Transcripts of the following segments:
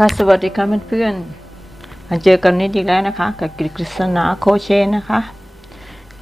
ค่ะสวัสดีค่ะเพื่อนๆมาเจอกันนิดอีกแล้วนะคะ กับกฤษณาโคเชนะคะ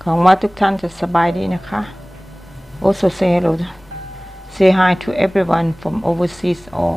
ของว่าทุกท่านจะสบายดีนะคะ Also say hello say hi to everyone from overseas or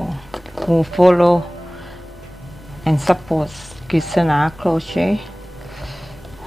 who follow and support กฤษณาโคเช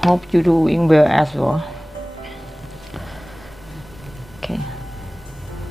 Hope you doing well as well โอเค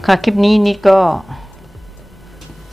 ค่ะคลิปนี้นี่ก็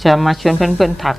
จะมาชวนเพื่อนๆถัก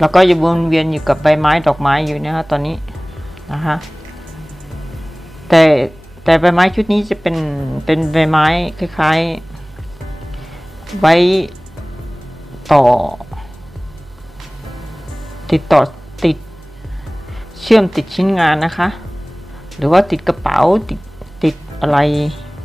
แล้วก็อยู่วนเวียนอยู่กับใบไม้ดอกไม้อยู่นะคะตอนนี้นะคะแต่แต่ใบไม้ชุดนี้จะเป็นเป็นใบไม้คล้ายๆ ไว้ต่อ ติดต่อติดเชื่อมติดชิ้นงานนะคะ หรือว่าติดกระเป๋าติดติดอะไร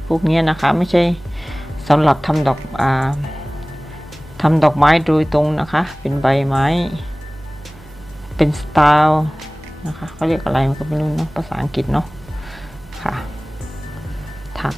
พวกนี้นะคะ ไม่ใช่สำหรับทำดอกอ่าทำดอกไม้โดยตรงนะคะ เป็นใบไม้ เป็นสไตล์นะคะเขาเรียกอะไรมันก็ไม่รู้เนาะภาษาอังกฤษเนาะค่ะถัก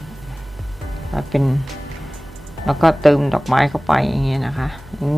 แล้วเป็น แล้วก็เติมดอกไม้เข้าไปอย่างเงี้ยนะคะ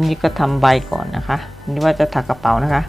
นี่ก็ทำใบก่อนนะคะนี่ว่าจะถักกระเป๋านะคะ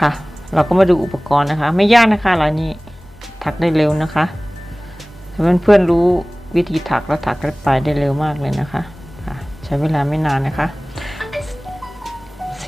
ค่ะ เราก็มาดูอุปกรณ์นะคะ ไม่ยากนะคะลายนี้ถักได้เร็วนะคะถ้าเพื่อนๆรู้วิธีถักแล้วถักได้ไปได้เร็วมากเลยนะคะ ใช้เวลาไม่นานนะคะ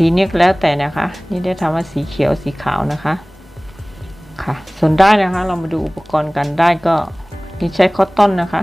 สีนี้แล้วแต่นะคะ นี่ได้ทำว่าสีเขียวสีขาวนะคะค่ะ ส่วนได้นะคะ เรามาดูอุปกรณ์กันได้ก็นี่ใช้คอตตอนนะคะ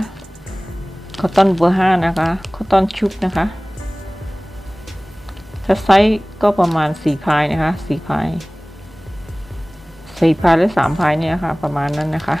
คอตตอนเบอร์ห้านะคะคอตตอนชุบนะคะถ้าไซส์ก็ประมาณสี่พายนะคะสี่พายสี่พายหรือสามพายเนี่ยค่ะ ประมาณนั้นนะคะ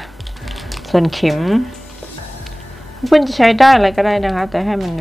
ส่วนเข็มเพื่อนจะใช้ด้ายอะไรก็ได้นะคะ แต่ให้มัน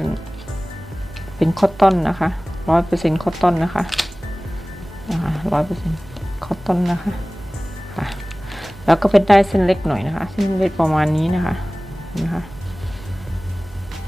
เป็น cotton นะคะ ร้อยเปอร์เซ็นต์ cotton นะคะนะคะร้อยเปอร์เซ็นต์ cotton นะคะค่ะแล้วก็เป็นด้ายเส้นเล็กหน่อยนะคะ เส้นเล็กประมาณนี้นะคะนะคะ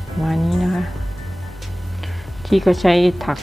ประมาณนี้นะคะ ที่เขาใช้ถัก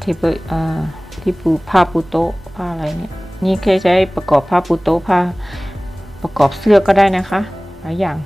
เที่เปอ่าที่ปูผ้าปูโต๊ะผ้าอะไรเนี่ยนี่แค่ใช้ประกอบผ้าปูโต๊ะผ้าประกอบเสื้อก็ได้นะคะหลายอย่าง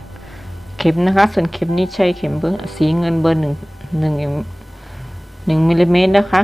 เข็มนะคะ ส่วนเข็มนี้ใช้เข็มเบอร์สีเงินเบอร์หนึ่งหนึ่ง หนึ่งมิลลิเมตรนะคะ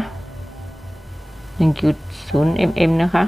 หนึ่งจุดศูนย์ mm นะคะ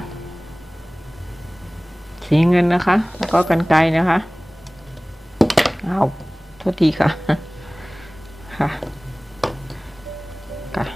สีเงินนะคะ แล้วก็กรรไกรนะคะเอาโทษทีค่ะค่ะค่ะ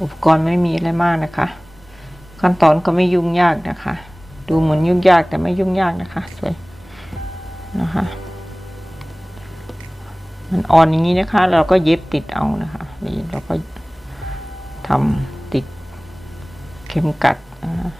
อุปกรณ์ไม่มีอะไรมากนะคะ ขั้นตอนก็ไม่ยุ่งยากนะคะ ดูเหมือนยุ่งยากแต่ไม่ยุ่งยากนะคะ สวยนะคะ มันอ่อนอย่างนี้นะคะ เราก็เย็บติดเอานะคะ นี่เราก็ทำติดเข็มกัดนะคะ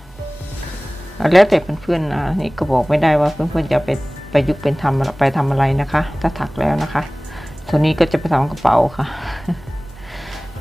แล้วแต่เพื่อนๆนะนี่ก็บอกไม่ได้ว่าเพื่อนๆจะไปไปยุคเป็นทำไปทำอะไรนะคะ ถ้าถักแล้วนะคะส่วนนี้ก็จะไปทำกระเป๋าค่ะ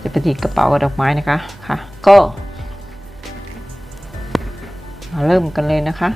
จะไปติดกระเป๋ากับดอกไม้นะคะค่ะ ก็ มาเริ่มกันเลยนะคะ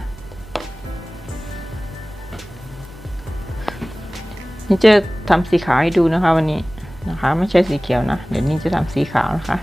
นี่จะทำสีขาวให้ดูนะคะวันนี้นะคะ ไม่ใช่สีเขียวนะ เดี๋ยวนี้จะทำสีขาวนะคะ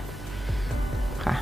ค่ะ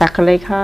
ตักกันเลยค่ะ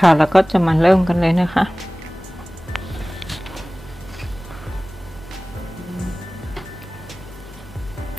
ค่ะแล้วก็จะมาเริ่มกันเลยนะคะ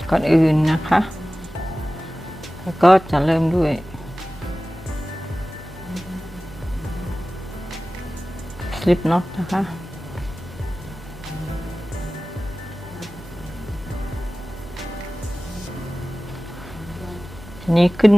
ก่อนอื่นนะคะ แล้วก็จะเริ่มด้วยสลิปน็อตนะคะ ทีนี้ขึ้น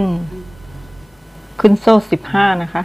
ขึ้นโซ่สิบห้านะคะ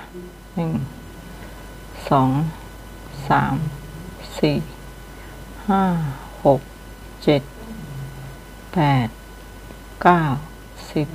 หนึ่งสองสามสี่ห้าหกเจ็ดแปดเก้าสิบ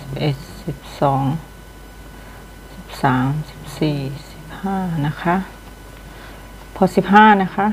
สิบเอ็ดสิบสองสิบสามสิบสี่สิบห้านะคะ พอสิบห้านะคะ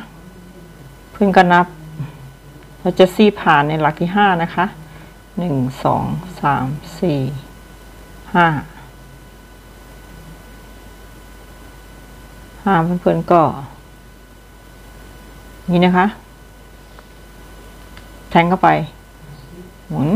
เพื่อนก็นับ เราจะซีผ่านในหลักที่ห้านะคะ หนึ่งสองสามสี่ห้าห้าเพื่อนๆก็ นี่นะคะ แทงเข้าไป หมุน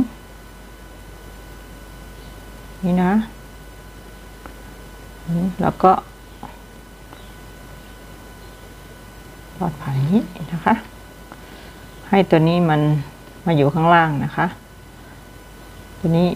นี่นะ แล้วก็ลอดภัยนี้นะคะ ให้ตัวนี้มันมาอยู่ข้างล่างนะคะ ตัวนี้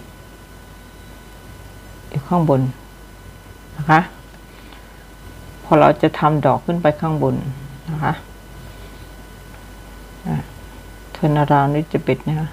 อยู่ข้างบนนะคะ พอเราจะทำดอกขึ้นไปข้างบนนะคะเทอร์นาราวนี่จะเป็ดนะคะ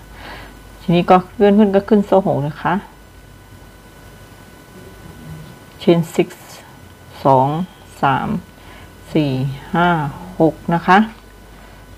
ทีนี้ก็เลื่อนขึ้นก็ขึ้นโซ่หกนะคะเชน six สองสามสี่ห้าหกนะคะ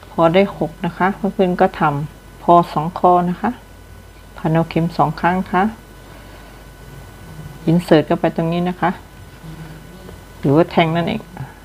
พอได้หกนะคะ เพื่อนๆก็ทำพอสองคอนะคะ พันเอาเข็มสองครั้งค่ะอินเสิร์ตเข้าไปตรงนี้นะคะ หรือว่าแทงนั่นเอง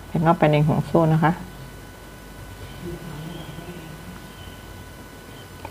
แทงเข้าไปในห่วงโซ่นะคะ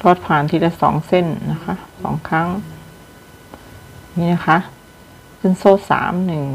รอดผ่านทีละสองเส้นนะคะสองครั้ง นี่นะคะ ขึ้นโซ่สามหนึ่ง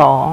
สอง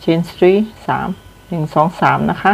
เชนสตรีสามหนึ่งสองสามนะคะ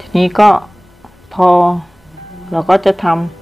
ทีนี้ก็พอเราก็จะทำ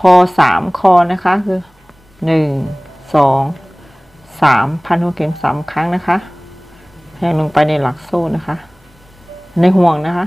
พอสามคอนะคะคือหนึ่งสองสามพันหัวเข็มสามครั้งนะคะแทงลงไปในหลักโซ่นะคะ ในห่วงนะคะ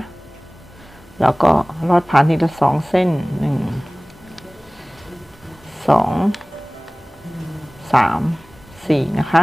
แล้วก็ลอดผ่านทีละสองเส้นหนึ่งสองสามสี่นะคะ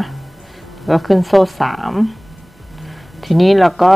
แล้วขึ้นโซ่สามทีนี้เราก็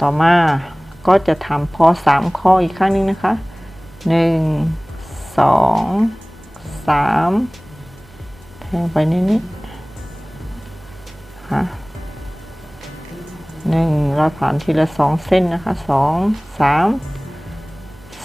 ต่อมาก็จะทำพอสามข้ออีกครั้งหนึงนะคะหนึ่ง สองสามแทงไปในนี้ค่ะหนึ่งเราผ่านทีละสองเส้นนะคะสองสาม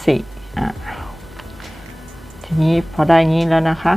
สี่อะทีนี้พอได้งี้แล้วนะคะ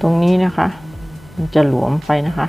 ตรงนี้นะคะ มันจะหลวมไปนะคะ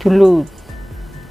to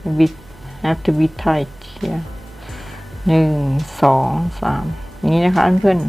lose with have to be tight here หนึ่งสองสามอย่างนี้นะคะเพื่อน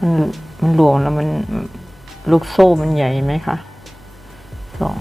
มันมันหลวมแล้วมันลูกโซ่มันใหญ่ไหมคะสอง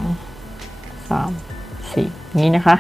สามสี่อย่างนี้นะคะ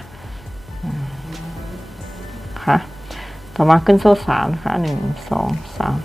ค่ะต่อมาขึ้นโซ่สามนะคะหนึ่งสองสาม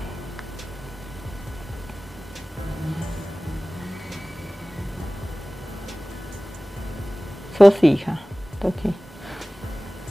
โซ่สี่ค่ะโอเค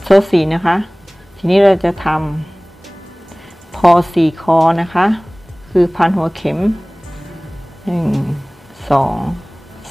โซ่สี่นะคะ ทีนี้เราจะทำพอสี่คอนะคะ คือพันหัวเข็มหนึ่งสอง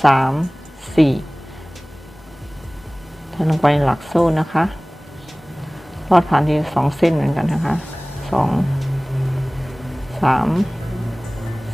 สามสี่ถ้าลงไปหลักโซ่นะคะรอดผ่านที่สองเส้นเหมือนกันนะคะสองสาม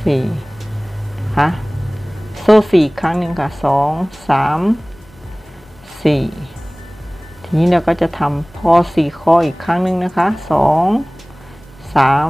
สี่คะโซ่สี่ครั้งหนึ่งค่ะสองสามสี่ นี้เราก็จะทำพอสี่ข้ออีกครั้งหนึ่งนะคะสองสาม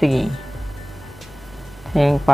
สี่แทงไป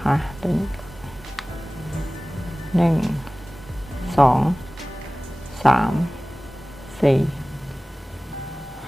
ค่ะตัวนี้หนึ่งสองสามสี่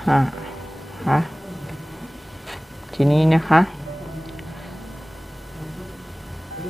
ห้าค่ะทีนี้นะคะ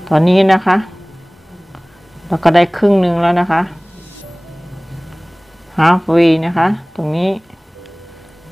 ตอนนี้นะคะ แล้วก็ได้ครึ่งหนึ่งแล้วนะคะ half way นะคะ ตรงนี้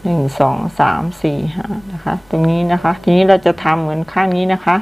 หนึ่งสองสามสี่ห้านะคะ ตรงนี้นะคะ ทีนี้เราจะทำเหมือนข้างนี้นะคะ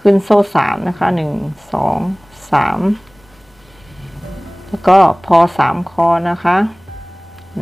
ขึ้นโซ่สามนะคะหนึ่งสองสามแล้วก็พอสามคอนะคะ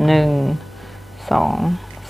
หนึ่งสอง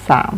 สาม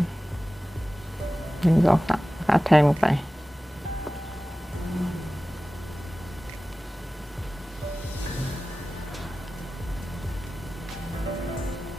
หนึ่งสองสามนะคะแทงลงไป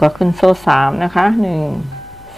ก็ขึ้นโซ่สามนะคะหนึ่ง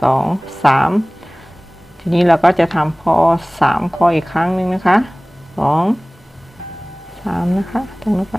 สองสามทีนี้เราก็จะทำพอสามคออีกครั้งหนึ่งนะคะสองสามนะคะตรงลงไป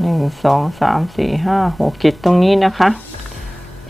หนึ่งสองสามสี่ห้าหกเจ็ดตรงนี้นะคะ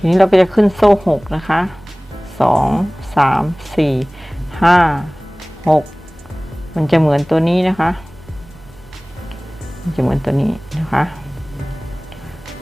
นี้เราก็จะขึ้นโซ่หกนะคะสองสามสี่ห้าหกมันจะเหมือนตัวนี้นะคะ มันจะเหมือนตัวนี้นะคะ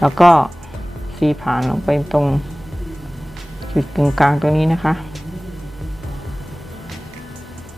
แล้วก็ซีผ่านลงไปตรงจุดกึ่งกลางตรงนี้นะคะ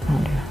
เอาเดี๋ยว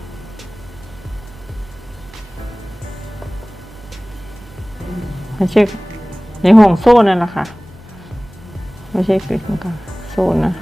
ไม่ใช่ในห่วงโซ่นั่นแหละค่ะ ไม่ใช่กรีดตรงกลางโซนนะ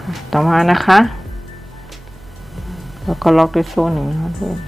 ค่ะต่อมานะคะ แล้วก็ล็อกด้วยโซ่หนึ่งนะคะเพื่อน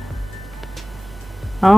เอา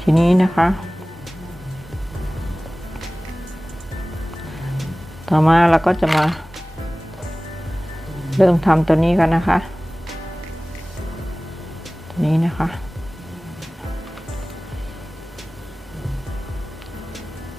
ทีนี้นะคะ ต่อมาเราก็จะมา เริ่มทำตัวนี้กันนะคะ ตัวนี้นะคะ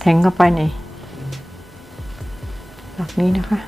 แทงเข้าไปในหลักนี้นะคะ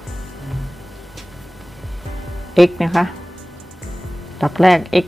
x นะคะหลักแรก x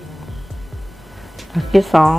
หลักที่สอง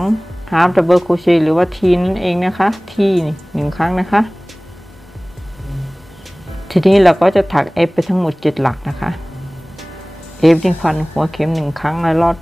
half double crochet หรือว่า t นั่นเองนะคะ t หนึ่งครั้งนะคะ ทีนี้เราก็จะถัก f ไปทั้งหมด 7 หลักนะคะ f ที่พันหัวเข็มหนึ่งครั้งแล้วลอด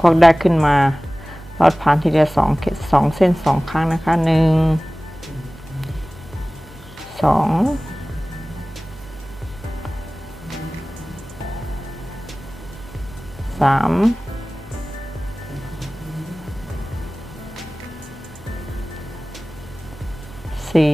ควักได้ขึ้นมาลอดผ่านทีเดียวสองสองเส้นสองครั้งนะคะหนึ่ง สองสามสี่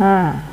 ห้า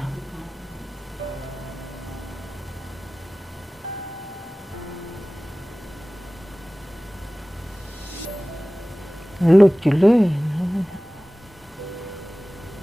หลุดอยู่เลย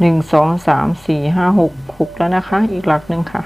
หนึ่งสองสามสี่ห้าหกหกแล้วนะคะ อีกหลักหนึ่งค่ะ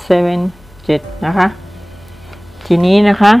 เซเว่นเจ็ดนะคะ ทีนี้นะคะ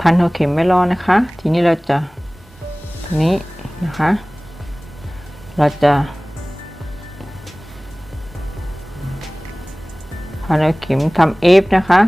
พันหัวเข็มไม่รอนะคะ ทีนี้เราจะตรงนี้นะคะ เราจะพันหัวเข็มทำเอฟนะคะ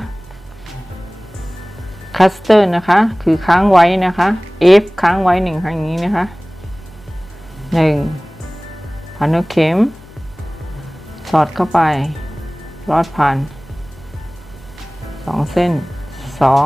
คัสเตอร์นะคะ คือค้างไว้นะคะเอฟค้างไว้หนึ่งครั้งอย่างนี้นะคะหนึ่งพันเข็ม สอดเข้าไปลอดผ่านสองเส้นสอง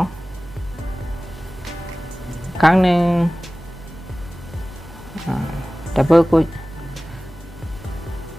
ครั้งหนึ่งดับเบิลกู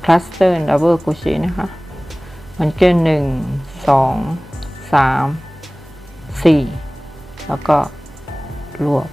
คลัสเตอร์ดับเบิลกูชีนะคะมันเก็หนึ่งสองสามสี่แล้วก็รวบ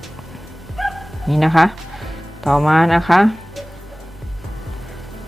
นี่นะคะ ต่อมานะคะ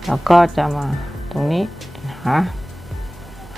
แล้วก็จะมาตรงนี้นะคะ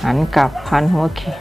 หันกลับพันหัวเข็ม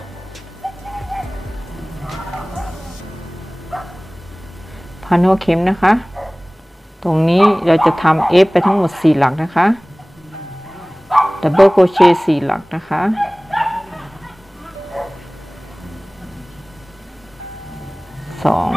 พันหัวเข็มนะคะ ตรงนี้เราจะทำ F ไปทั้งหมด 4 หลักนะคะ ดับเบิลโคเชต์4หลักนะคะ สอง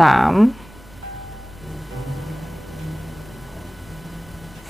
สาม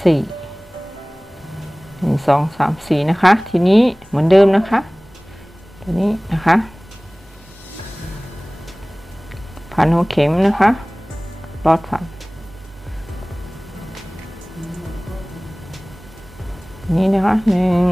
สี่หนึ่งสองสามสี่นะคะ ทีนี้เหมือนเดิมนะคะ ตัวนี้นะคะพันหัวเข็มนะคะ รอดฝัน นี่นะคะหนึ่ง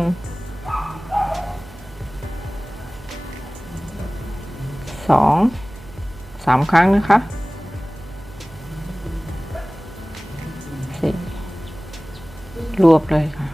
สองสามครั้งนะคะสี่รวบเลยค่ะ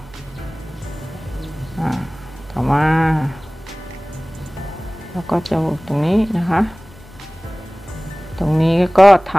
อ่าต่อมาแล้วก็จะตรงนี้นะคะ ตรงนี้ก็ท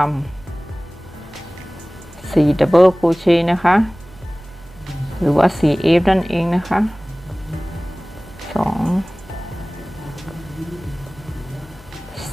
ำสี่ดับเบิลโคเชนะคะ หรือว่าสีเอฟนั่นเองนะคะสอง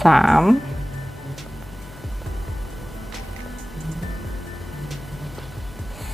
สาม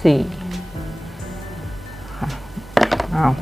สี่ค่ะอ้าว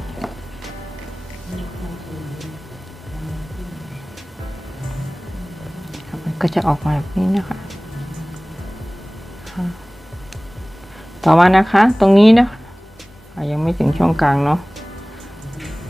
มันก็จะออกมาแบบนี้นะคะ ต่อมานะคะ ตรงนี้นะคะ ไม่ถึงช่องกลางเนาะ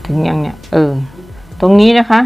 ถึงยังเนี่ยเออตรงนี้นะคะ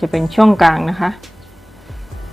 จะเป็นช่องกลางนะคะ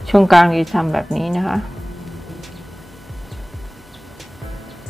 ช่องกลางจะทำแบบนี้นะคะ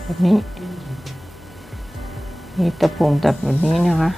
แบบนี้มีตะปุ่มตัดแบบนี้นะคะ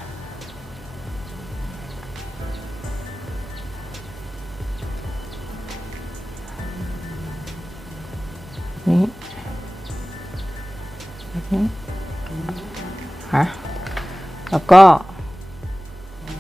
นี่แบบนี้ นะคะ แล้วก็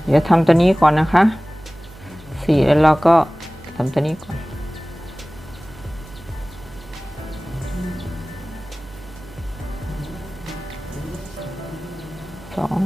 เดี๋ยวทำตัวนี้ก่อนนะคะสี่แล้วเราก็ทำตัวนี้ก่อน สอง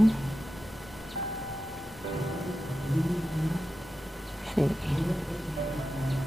สี่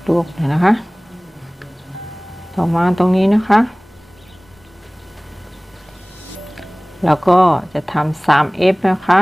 ลูกเลยนะคะ ต่อมาตรงนี้นะคะ แล้วก็จะทำสาม F นะคะ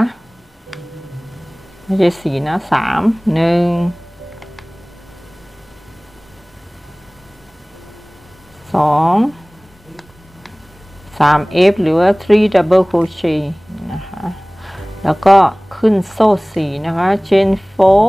ไม่ใช่สีนะสามหนึ่งสองสาม F หรือว่า three double crochet นะคะ แล้วก็ขึ้นโซ่สีนะคะ chain four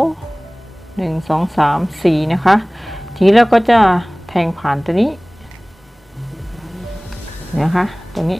หนึ่งสองสามสี่นะคะ ทีนี้เราก็จะแทงผ่านตัวนี้นะคะ ตรงนี้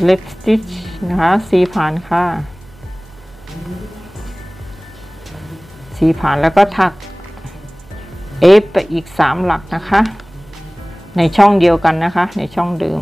slip stitch นะคะสีผ่านค่ะสีผ่านแล้วก็ถักเอฟไปอีกสามหลักนะคะ ในช่องเดียวกันนะคะ ในช่องเดิม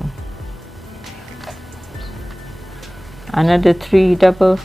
another three double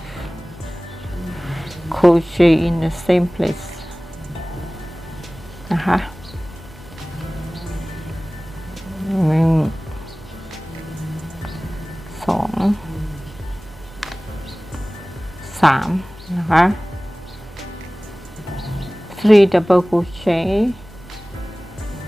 crochet in the same place นะคะ 3 นะคะ 3 double crochet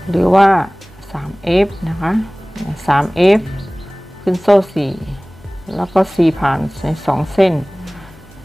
หรือว่า 3f นะคะ 3f ขึ้นโซ่ 4 แล้วก็ 4 ผ่านใน2เส้น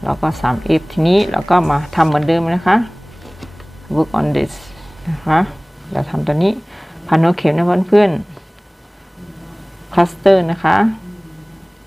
แล้วก็ 3f ทีนี้เราก็มาทำเหมือนเดิมนะคะ work on this นะคะ เราทำตอนนี้พันหัวเข็มนะเพื่อนๆคลัสเตอร์นะคะ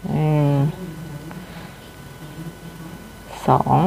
อืม สอง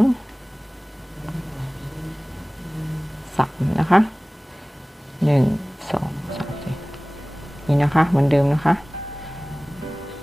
สามนะคะหนึ่งสองสามสี่นี่นะคะเหมือนเดิมนะคะ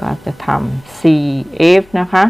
ก็จะทำ 4f นะคะ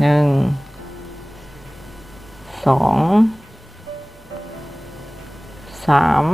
หนึ่งสองสาม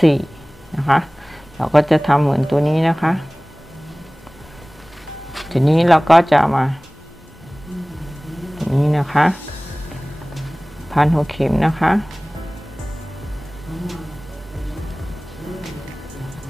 สี่นะคะ เราก็จะทำเหมือนตัวนี้นะคะ ทีนี้เราก็จะมาตรงนี้นะคะ พันหัวเข็มนะคะ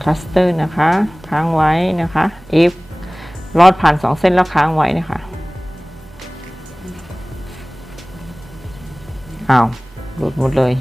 คลัสเตอร์นะคะ ค้างไว้นะคะ F ลอดผ่านสองเส้นแล้วค้างไว้นะคะอ้าวหลุดหมดเลย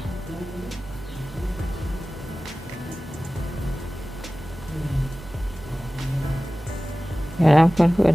ดี๋ยวนะเพื่อนเพื่อน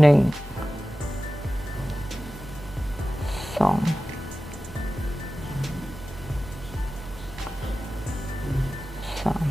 หนึ่งสองสาม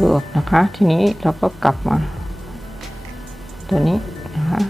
บวกนะคะ ทีนี้เราก็กลับมา ตัวนี้นะคะ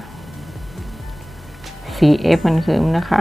4f มันคือนะคะ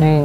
หนึ่ง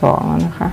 สองนะคะ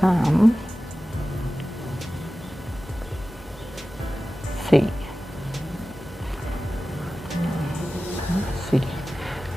สามสี่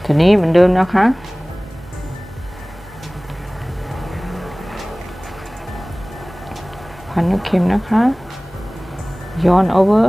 ทีนี้เหมือนเดิมนะคะพันลูกเข็มนะคะย้อน over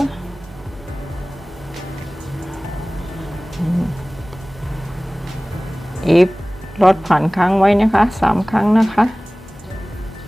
อีฟลอดผ่านครั้งไว้นะคะสามครั้งนะคะ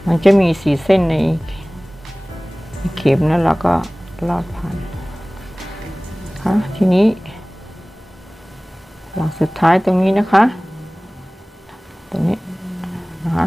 มันจะมีสีเส้นในเข็มแล้วเราก็ลอดผ่านค่ะทีนี้ หลักสุดท้ายตรงนี้นะคะ ตรงนี้นะคะ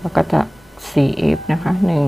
แล้วก็จะ 4f นะคะหนึ่ง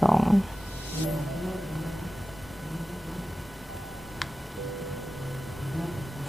สอง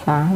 สาม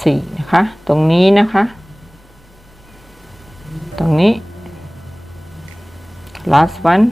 สสี่นะคะ ตรงนี้นะคะ ตรงนี้ last one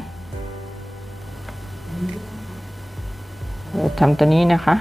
ทำตัวนี้นะคะ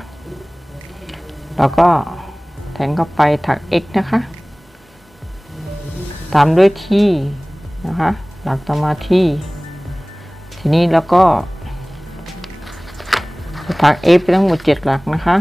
แล้วก็แทงเข้าไปถัก x นะคะ ตามด้วยที่นะคะ หลักต่อมาที่ ทีนี้แล้วก็ถัก f ไปทั้งหมด 7 หลักนะคะ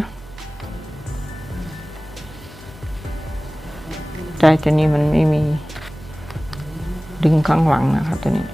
ใจตัวนี้มันไม่มีดึงข้างหลังนะคะตัวนี้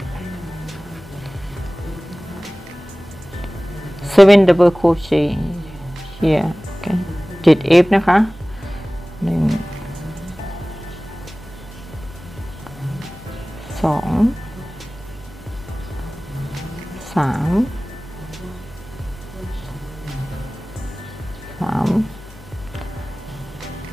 sewing double crochet here okay did 8 นะคะ 1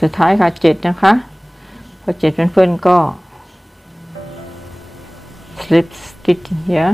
สุดท้ายค่ะเจ็ดนะคะพอเจ็ดเพื่อนๆก็ slip stitch here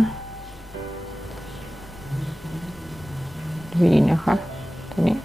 วีนะคะตัวนี้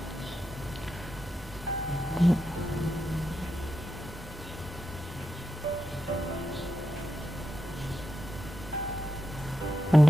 มัน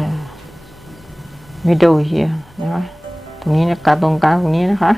มิดเดิลเฮียนะคะตรงนี้นะกาตรงกลางตรงนี้นะคะ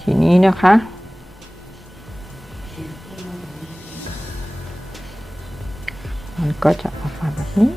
ทีนี้นะคะ มันก็จะออกมาแบบนี้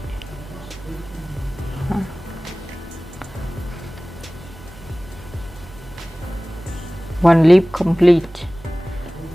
นะคะ one leaf complete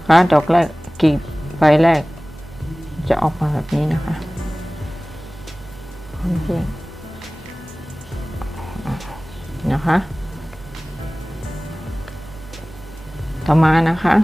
ค่ะดอกแรกกีบใบแรก จะออกมาแบบนี้นะคะเพื่อนๆนะคะ ต่อมานะคะ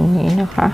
รงนี้นะคะ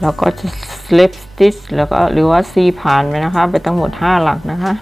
แล้วก็จะ slip stitch แล้วก็หรือว่า C ผ่านไปนะคะ ไปทั้งหมด 5 หลักนะคะ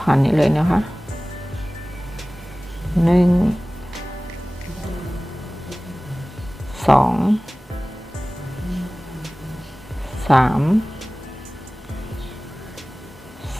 ผ่านนี้เลยนะคะหนึ่งสองสาม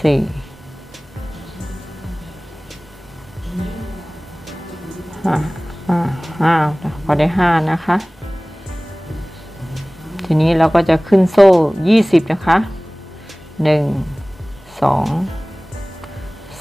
สี่ห้าห้าห้าพอได้ห้านะคะ ทีนี้เราก็จะขึ้นโซ่ยี่สิบนะคะหนึ่งสอง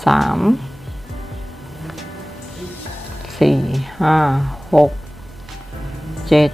สามสี่ห้าหกเจ็ด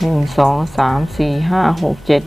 หนึ่งสองสามสี่ห้าหกเจ็ด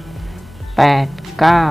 แปดเก้า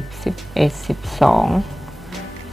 บสิบเอ็ดสิบสอง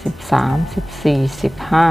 สิบสามสิบสี่สิบห้า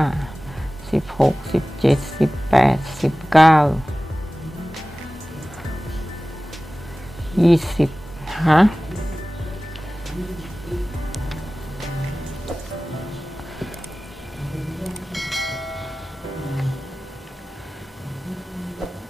สิบหกสิบเจ็ดสิบแปดสิบเก้ายี่สิบฮะ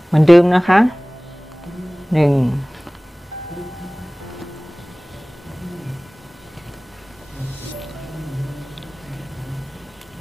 เหมือนเดิมนะคะหนึ่ง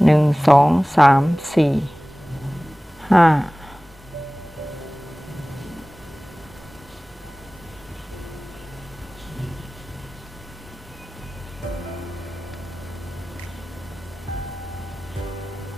หนึ่งสองสามสี่ห้า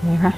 นี่ค่ะ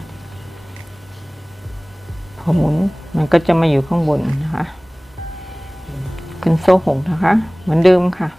พอหมุนมันก็จะมาอยู่ข้างบนนะคะขึ้นโซ่หกนะคะ เหมือนเดิมค่ะ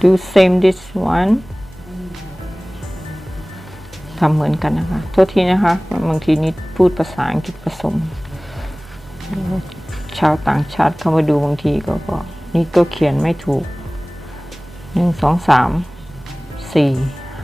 do same this one ทำเหมือนกันนะคะ โทษทีนะคะ บางทีนิดพูดภาษาอังกฤษผสม ชาวต่างชาติเข้ามาดูบางทีก็ก็นี่ก็เขียนไม่ถูกหนึ่งสองสามสี่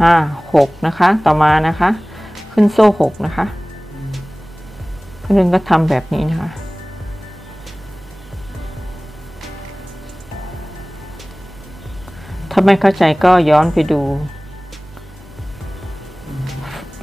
ห้าหกนะคะ ต่อมานะคะ ขึ้นโซ่หกนะคะเพื่อนก็ทำแบบนี้นะคะถ้าไม่เข้าใจก็ย้อนไปดู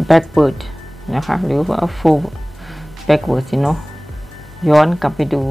backward นะคะ หรือว่า full backward สิเนาะย้อนกลับไปดู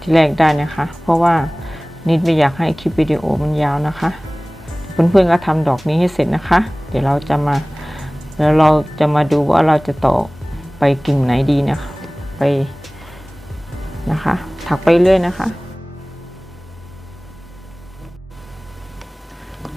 ที่แรกได้นะคะ เพราะว่านิดไม่อยากให้คลิปวิดีโอมันยาวนะคะ เพื่อนๆก็ทำดอกนี้ให้เสร็จนะคะ เดี๋ยวเราจะมาแล้วเราจะมาดูว่าเราจะต่อไปกิ่งไหนดีนะคะไปนะคะ ถักไปเรื่อยนะคะ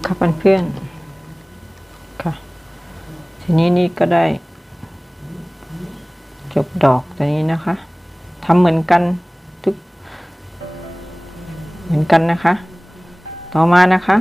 ค่ะเพื่อนๆ ทีนี้นี่ก็ได้ จบดอกตัวนี้นะคะทำเหมือนกันทุก เหมือนกันนะคะ ต่อมานะคะ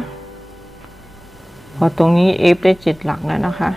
พอตรงนี้ f ได้เจ็ดหลักแล้วนะคะ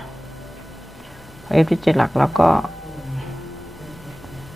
พอ f ได้เจ็ดหลักแล้วก็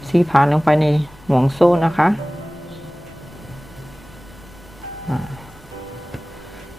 ซีผ่านลงไปในห่วงโซ่นะคะ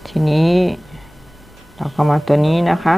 ทีนี้เราก็มาตัวนี้นะคะ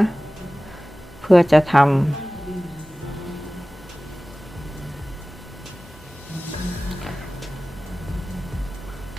พื่อจะทำ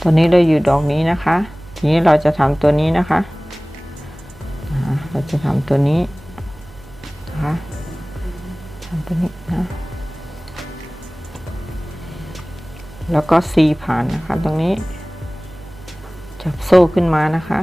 ตัวนี้เราอยู่ดอกนี้นะคะ ทีนี้เราจะทำตัวนี้นะคะ เราจะทำตัวนี้นะคะทำตัวนี้นะแล้วก็ C ผ่านนะคะตรงนี้ จับโซ่ขึ้นมานะคะ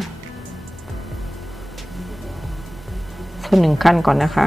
โซ่หนึ่งขั้นก่อนนะคะ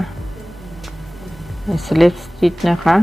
สลิปสติชนะคะ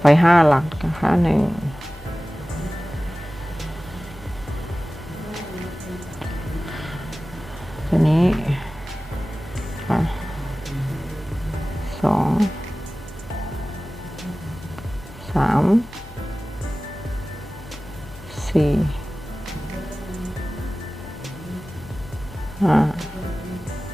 ไปห้าหลักนะคะหนึ่ง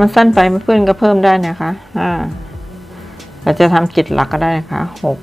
มันสั้นไปเพื่อนก็เพิ่มได้นะคะห้าเราจะทำจ็ดหลักก็ได้นะคะหก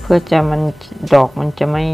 เพื่อจะมันดอกมันจะไม่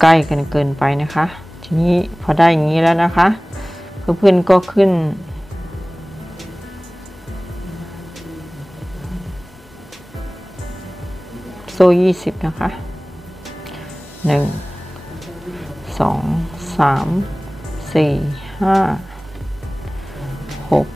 ใกล้กันเกินไปนะคะ ทีนี้พอได้อย่างนี้แล้วนะคะ เพื่อนๆก็ขึ้น โซ่ยี่สิบนะคะหนึ่งสองสามสี่ ห้าหก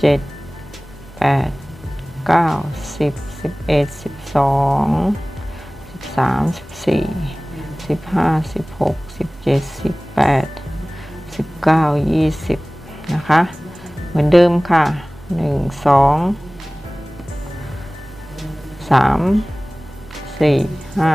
เจ็ดแปดเก้าสิบสิบเอ็ดสิบสองสิบสามสิบสี่สิบห้าสิบหกสิบเจ็ดสิบแปดสิบเก้ายี่สิบนะคะ เหมือนเดิมค่ะหนึ่งสองสามสี่ห้า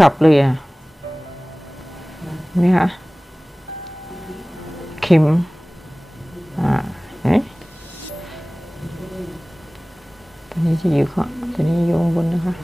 กลับเลยอะนี่ค่ะเข็มอ่าเอ๊ะตัวนี้จะอยู่ข้างตัวนี้อยู่ข้างบนนะคะ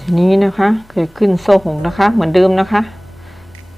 ทีนี้นะคะเกิดขึ้นโซ่หงนะคะ เหมือนเดิมนะคะ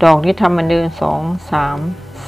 ดอกนี้ทำเหมือนเดิมสองสาม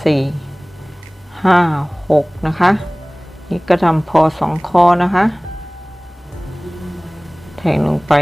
สี่ห้าหกนะคะ นี่ก็ทำพอสองคอนะคะ แทงลงไป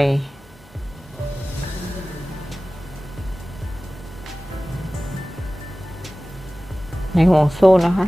ในห่วงโซ่นะคะ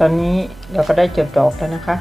ตอนนี้เราก็ได้จดดอกแล้วนะคะ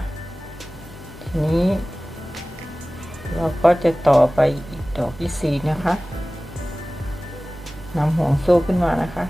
ทีนี้ เราก็จะต่อไปอีก ดอกที่สี่นะคะนำห่วงโซ่ขึ้นมานะคะ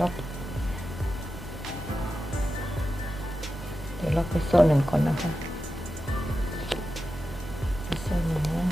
ล็อกเดี๋ยวเราไปโซ่หนึ่งก่อนนะคะไปโซ่หนึ่งนะ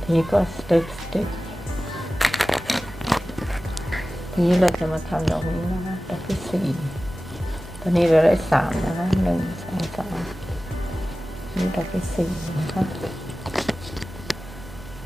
ทีนี้ก็สเต็ปสเต็ปทีนี้เราจะมาทำดอกนี้นะคะดอกที่สี่ ตอนนี้เราได้สามนะคะหนึ่งสองสามนี่ดอกที่สี่นะคะ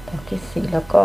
ดอกที่สี่แล้วก็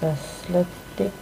จะเลิกติด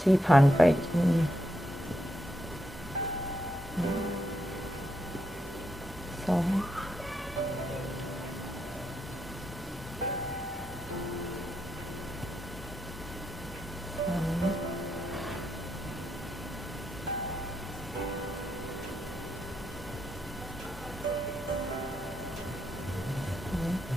สี่ผ่านไปจน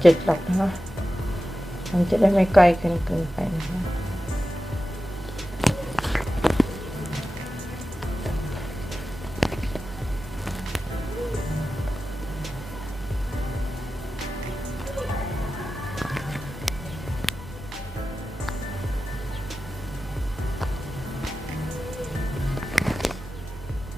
เจ็ดหลักนะคะมันจะได้ไม่ไกลเกินเกินไปนะคะ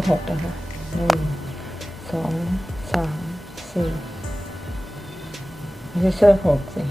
โซ่หกนะคะหนึ่งสองสามสี่ไม่ใช่โซ่หกสิ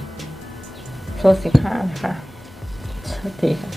โซ่สิบห้านะคะโซ่ตีค่ะ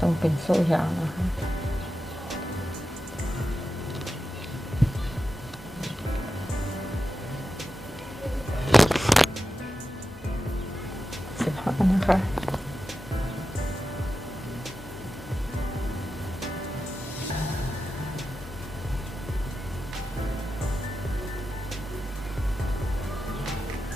ต้องเป็นโซ่ยาวนะคะสิบห้านะคะ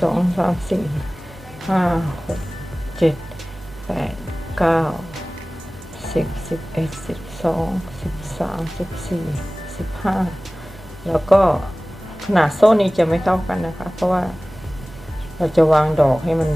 สองสามสี่ห้าหกเจ็ดแปดเก้าสิบสิบเอ็ดสิบสองสิบสามสิบสี่สิบห้าแล้วก็ขนาดโซ่นี้จะไม่เท่ากันนะคะ เพราะว่าเราจะวางดอกให้มัน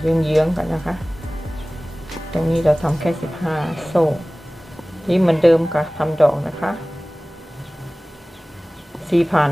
เยื้องๆกันนะคะ ตรงนี้เราทำแค่สิบห้าโซ่ที่เหมือนเดิมกับทำดอกนะคะสี่พัน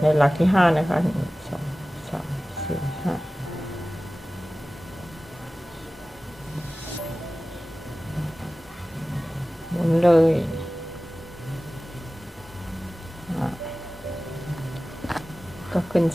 ในหลักที่ห้านะคะหนึ่งส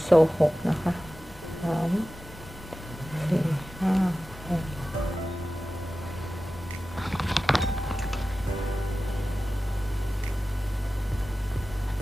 โซ่หกนะคะสามสี่ห้าหก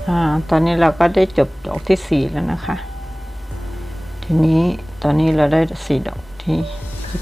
อ่าตอนนี้เราก็ได้จบดอกที่สี่แล้วนะคะ ทีนี้ตอนนี้เราได้สี่ดอกที่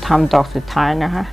ทำดอกสุดท้ายนะคะ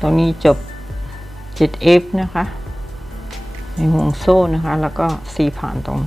ตรงนี้จบ 7F นะคะ ในห่วงโซ่นะคะ แล้วก็สี่ผ่านตรง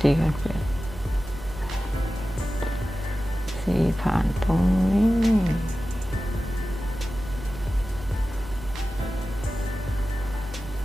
ตีกันเปลี่ยนสี่ผ่านตรงนี้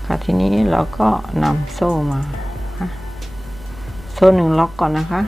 ค่ะทีนี้เราก็นำโซ่มา โซ่หนึ่งล็อกก่อนนะคะ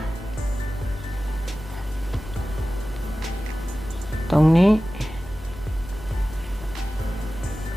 ตรงนี้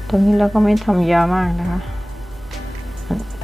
ตรงนี้เราก็ไม่ทำยาวมากนะคะ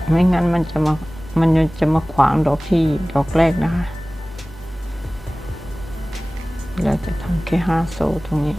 ไม่งั้นมันจะมา มันจะมาขวางดอกที่ดอกแรกนะคะ เราจะทำแค่ห้าโซ่ตรงนี้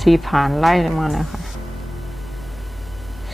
สี่ผ่านไล่มานะคะ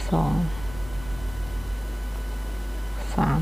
สองสาม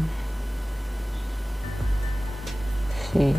สี่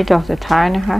นี้ดอกสุดท้ายนะคะ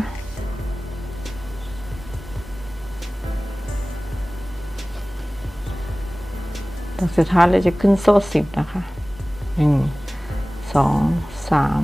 ดอกสุดท้ายเราจะขึ้นโซ่สิบนะคะหนึ่งสองสาม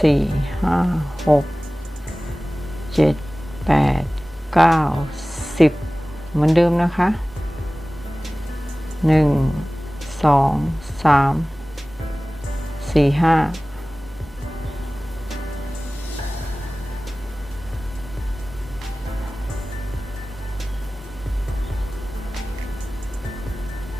สี่ห้าหกเจ็ดแปดเก้าสิบเหมือนเดิมนะคะหนึ่งสองสามสี่ห้า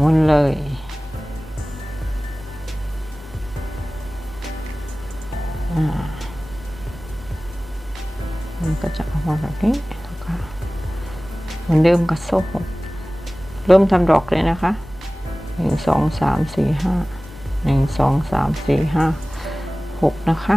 มุนเลยอ่ามันก็จะออกมาแบบนี้แล้วก็เหมือนเดิมกับโซ่หกเริ่มทำดอกเลยนะคะหนึ่งสองสามสี่ห้าหนึ่งสองสามสี่ห้าหกนะคะ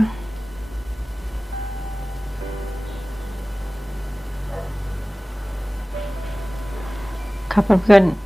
คครับเพื่อนๆ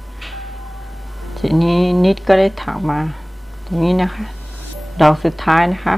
ทีนี้นิดก็ได้ถักมาตรงนี้นะคะ ดอกสุดท้ายนะคะ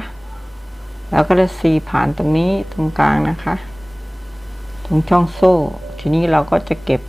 แล้วก็ได้ซีผ่านตรงนี้ตรงกลางนะคะ ตรงช่องโซ่ ทีนี้เราก็จะเก็บ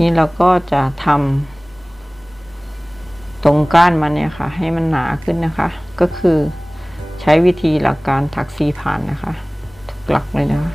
นี่เราก็จะทำตรงก้านมันเนี่ยค่ะ ให้มันหนาขึ้นนะคะ ก็คือใช้วิธีหลักการถักซีผ่านนะคะทุกหลักเลยนะคะ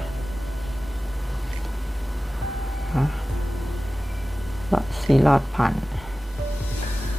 ก็สีหลอดผ่าน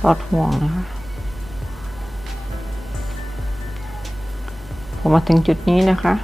หลอดห่วงนะคะพอมาถึงจุดนี้นะคะ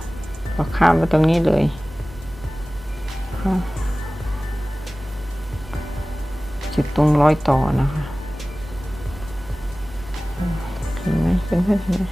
ก็ข้ามไปตรงนี้เลยจุดตรงร้อยต่อนะคะเห็นไหมเพื่อนเห็นไหม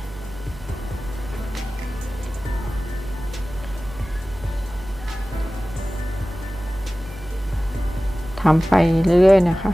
ทำไปเรื่อยๆนะคะ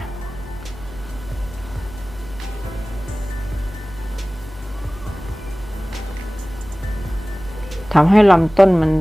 ทำให้ลำต้นมัน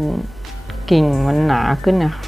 กิ่งมันหนาขึ้นนะคะ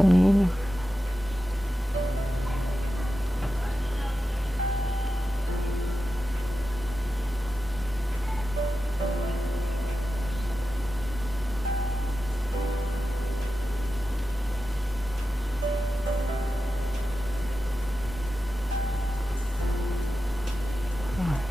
รงนี้นะคะ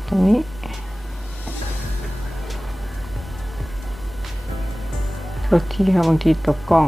ตรงนี้โทษทีค่ะบางทีตกกล้อง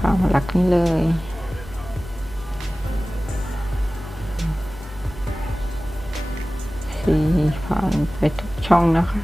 ข้างหลักนี้เลย สีผ่านไปทุกช่องนะคะ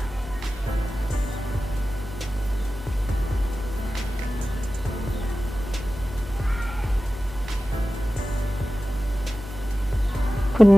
คุณ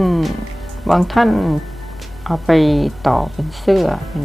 บางท่านเอาไปต่อเป็นเสื้อเป็น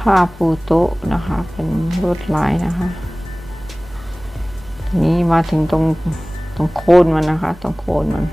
ผ้าปูโต๊ะนะคะ เป็นลวดลายนะคะ นี้มาถึงตรงตรงโคนมันนะคะ ตรงโคนมัน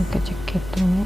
มันก็จะเก็บตรงนี้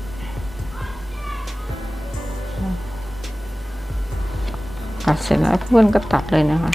ตัดเสร็จแล้วเพื่อนก็ตัดเลยนะคะ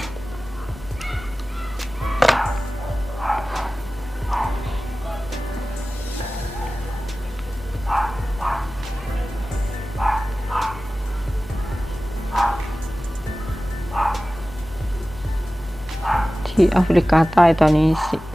ที่แอฟริกาใต้ตอนนี้สิ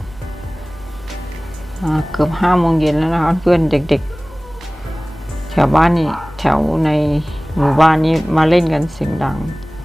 เกือบห้าโมงเย็นแล้วนะคะ เพื่อนเด็กๆ แถวบ้านนี่แถวในหมู่บ้านนี้มาเล่นกันเสียงดัง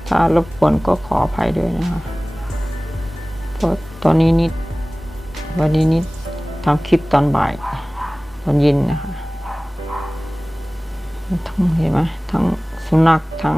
ถ้ารบกวนก็ขออภัยด้วยนะคะเพราะตอนนี้นิดวันนี้นิดทำคลิปตอนบ่ายตอนเย็นนะคะทั้งเห็นไหมทั้งสุนัขทั้ง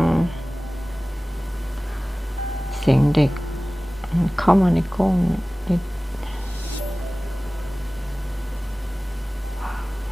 เสียงเด็กเข้ามาในกล้องนิด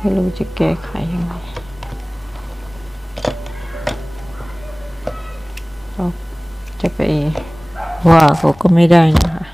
ไม่รู้จะแก้ไขยังไงเราจะไปว่าเขาก็ไม่ได้นะคะ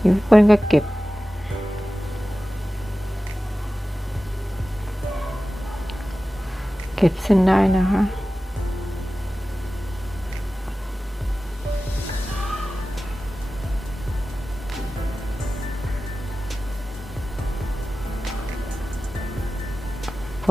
อยู่เพื่อนก็เก็บ เก็บเส้นได้นะคะ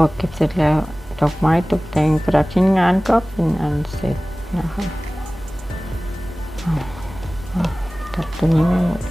อเก็บเสร็จแล้วดอกไม้ตกแต่งประดับชิ้นงานก็เป็นอันเสร็จนะคะตัดตัวนี้ไม่หมด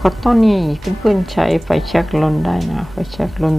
คอตตอนนี่เพื่อนๆใช้ไฟแช็กลนได้นะไฟแช็กลน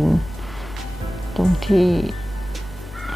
ตรงที่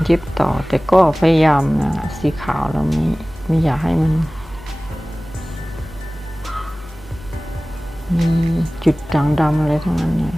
เย็บต่อแต่ก็พยายามนะสีขาวเราไม่ไม่อยากให้มัน มีจุดด่างดำอะไรทั้งนั้นเนี่ย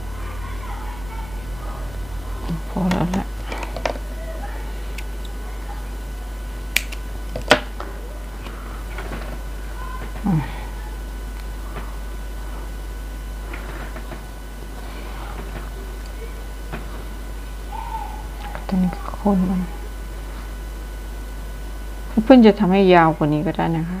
เพื่อนจะทำให้ยาวกว่านี้ก็ได้นะคะ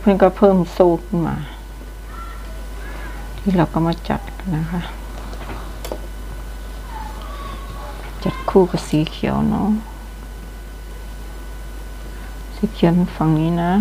เพื่อนก็เพิ่มโซ่ขึ้นมา ที่เราก็มาจัดกันนะคะ จัดคู่กับสีเขียวเนาะสีเขียวฝั่งนี้นะ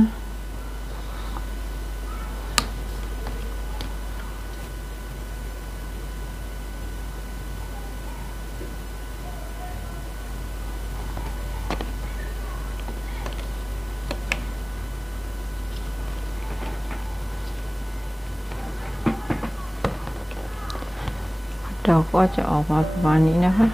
ก็จะออกมาประมาณนี้นะคะ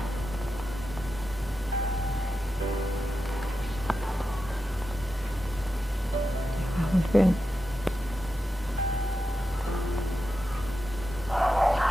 เพื่อน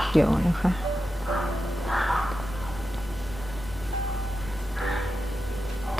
เขียวนะคะ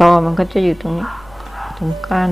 ต่อมันก็จะอยู่ตรงนี้ ตรงก้าน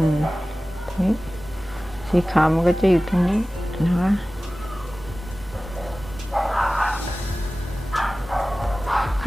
ตรงนี้ สีขาวมันก็จะอยู่ตรงนี้นะคะ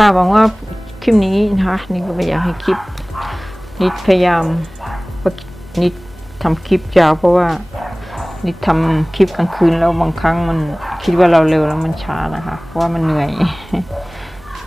ค่ะหวังว่าคลิปนี้นะคะนี่ก็ไม่อยากให้คลิป นิดพยายามนิดทำคลิปยาวเพราะว่านิดทำคลิปกลางคืนแล้วบางครั้งมันคิดว่าเราเร็วแล้วมันช้านะคะ เพราะว่ามันเหนื่อย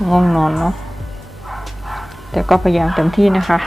ง่วงนอนเนาะแต่ก็พยายามเต็มที่นะคะ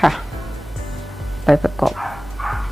ค่ะ ไปประกอบ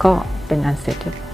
ก็เป็นอันเสร็จเรียบ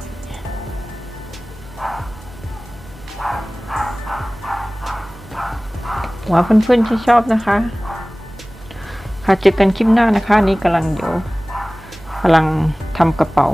หวังว่าเพื่อนๆที่ชอบนะคะ ค่ะเจอกันคลิปหน้านะคะ นี่กำลังเดี๋ยวกำลังทำกระเป๋า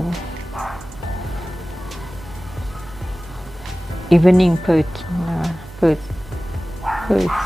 evening purse นะ purse purse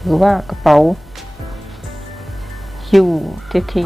หรือว่ากระเป๋าฮิ้วที่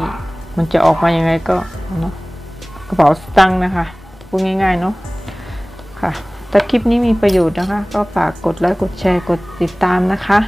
มันจะออกมายังไงก็เนาะกระเป๋าสตังค์นะคะ พูดง่ายๆเนาะค่ะ ถ้าคลิปนี้มีประโยชน์นะคะ ก็ฝากกดไลค์กดแชร์กดติดตามนะคะ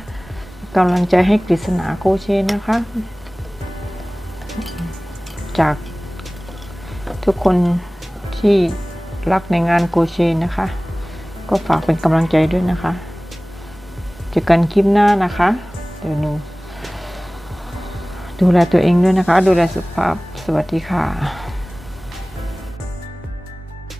กำลังใจให้กฤษณาโคเชนนะคะ จากทุกคนที่รักในงานโคเชนนะคะ ก็ฝากเป็นกำลังใจด้วยนะคะเจอกันคลิปหน้านะคะ เดี๋ยวหนูดูแลตัวเองด้วยนะคะ ดูแลสุขภาพสวัสดีค่ะ